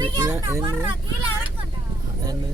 അതായിക്കലേ അതിന്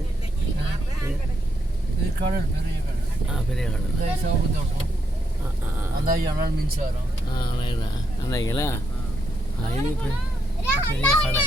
பெரிய கடை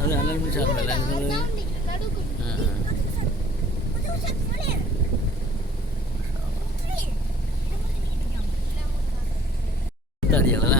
அது அனல் சாப்பிடல அதிகளை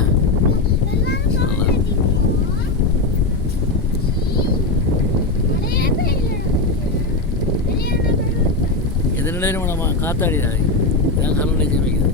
எதிர்நிலை நம்ம காத்தாடி தான் கருணை சேமிக்கிறது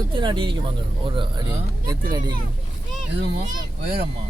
எத்தனை அடி இருக்கு மங்கள் ஒரு அடி எத்தனை அடி இருக்கு எதுவுமா உயரம்மா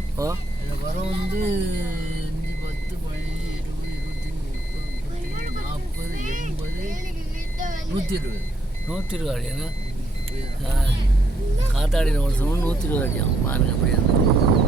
இந்த வரம் வந்து பத்து பதினஞ்சு இருபது இருபத்தி முப்பது நாற்பது எண்பது நூற்றி இருபது நூற்றி இருபது அடி என்ன காத்தாடி ஒரு சொன்னால் நூற்றி இருபது அடியாகும் பாருங்கள் அப்படியே